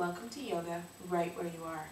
welcome to yoga right where you are.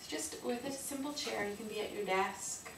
So just with a simple chair, you can be at your desk.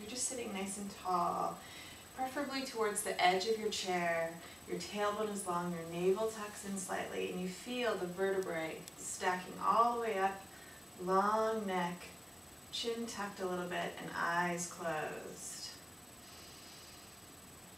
You're just sitting nice and tall, preferably towards the edge of your chair. Your tailbone is long, your navel tucks in slightly, and you feel the vertebrae stacking all the way up, long neck, chin tucked a little bit, and eyes closed.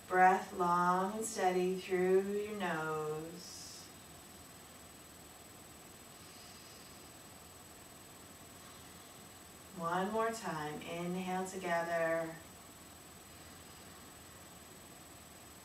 Breath long and steady through your nose. One more time. Inhale together.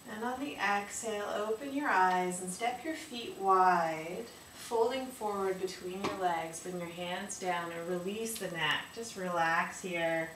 And on the exhale, open your eyes and step your feet wide, folding forward between your legs. Bring your hands down and release the neck. Just relax here.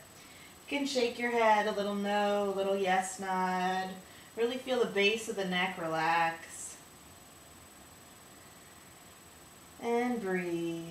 You can shake your head, a little no, a little yes nod. Really feel the base of the neck relax. And breathe.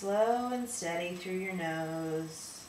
Slow and steady through your nose.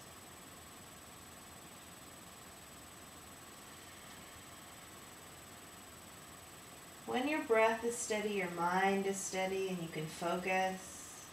When your breath is steady, your mind is steady, and you can focus.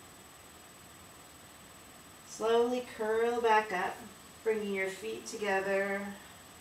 Slowly curl back up, bringing your feet together,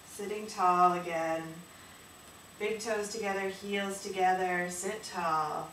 sitting tall again. Big toes together, heels together, sit tall.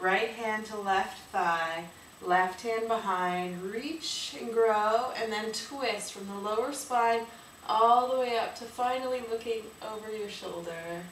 Right hand to left thigh, Left hand behind, reach and grow, and then twist from the lower spine all the way up to finally looking over your shoulder.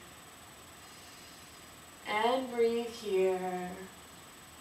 And breathe here.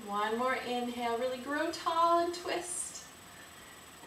One more inhale, really grow tall and twist.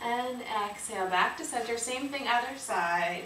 And exhale, back to center, same thing other side.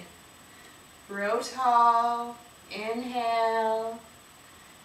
Grow tall, inhale,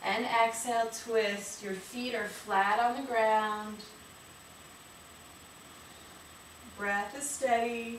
and exhale, twist. Your feet are flat on the ground. Breath is steady.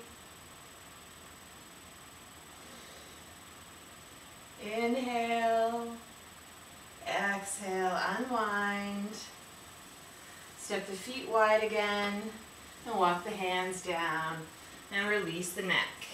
Inhale. Exhale, unwind. Step the feet wide again and walk the hands down and release the neck.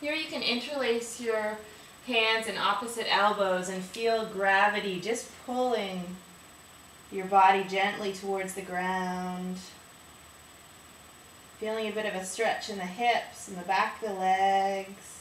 Here you can interlace your hands and opposite elbows and feel gravity just pulling your body gently towards the ground. Feeling a bit of a stretch in the hips and the back of the legs.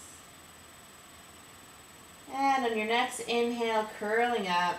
And on your next inhale, curling up,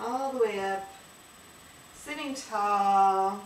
all the way up, sitting tall.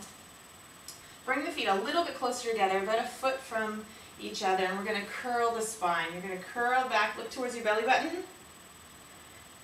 Bring the feet a little bit closer together, about a foot from each other, and we're going to curl the spine. You're going to curl back, look towards your belly button,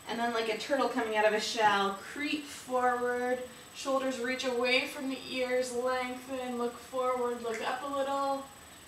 and then like a turtle coming out of a shell, creep forward, Shoulders reach away from the ears, lengthen, look forward, look up a little,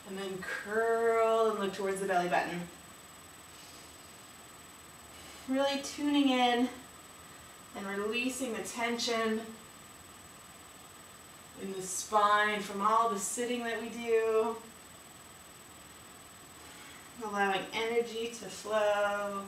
and then curl and look towards the belly button. Really tuning in and releasing the tension in the spine from all the sitting that we do. Allowing energy to flow,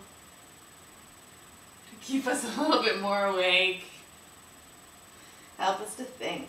to keep us a little bit more awake. Help us to think.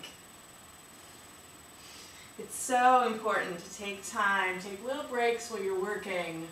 It's so important to take time, take little breaks while you're working,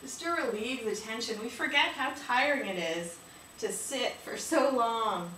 just to relieve the tension. We forget how tiring it is to sit for so long.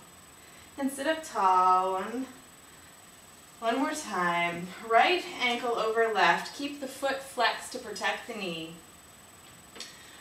And sit up tall. One, one more time. Right ankle over left. Keep the foot flexed to protect the knee.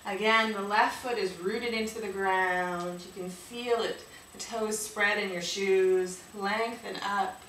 Again, the left foot is rooted into the ground. You can feel it the toes spread in your shoes, lengthen up.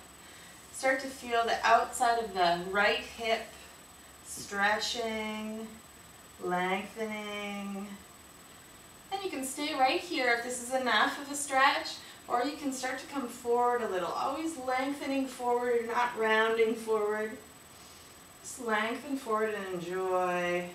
Start to feel the outside of the right hip stretching, lengthening. And you can stay right here if this is enough of a stretch, or you can start to come forward a little. Always lengthening forward, you're not rounding forward. Just lengthen forward and enjoy.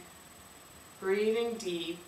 Breathing deep.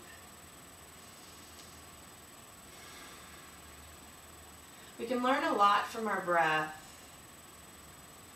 We can learn a lot from our breath.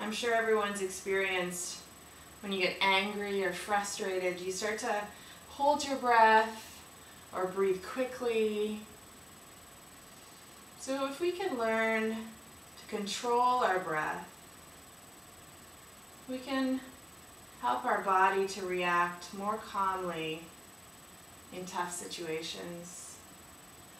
I'm sure everyone's experienced when you get angry or frustrated, you start to hold your breath or breathe quickly. So if we can learn to control our breath, we can help our body to react more calmly in tough situations.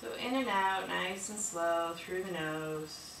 So in and out, nice and slow through the nose.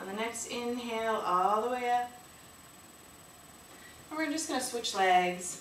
On the next inhale, all the way up. And we're just going to switch legs.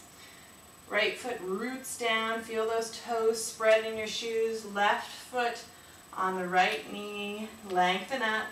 Right foot roots down, feel those toes spread in your shoes. Left foot on the right knee, lengthen up.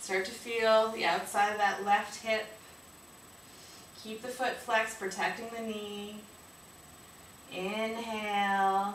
Start to feel the outside of that left hip. Keep the foot flexed, protecting the knee. Inhale.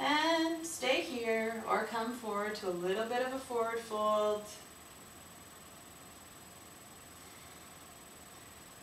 And stay here or come forward to a little bit of a forward fold.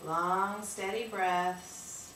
Long, steady breaths.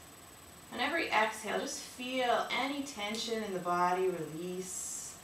On every exhale, just feel any tension in the body release.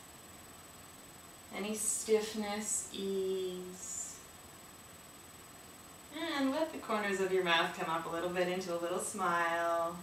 Any stiffness ease. And let the corners of your mouth come up a little bit into a little smile.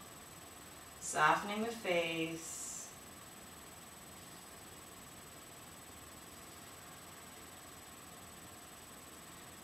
Softening the face.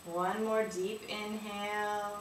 One more deep inhale.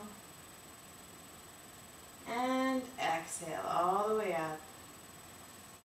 And exhale all the way up.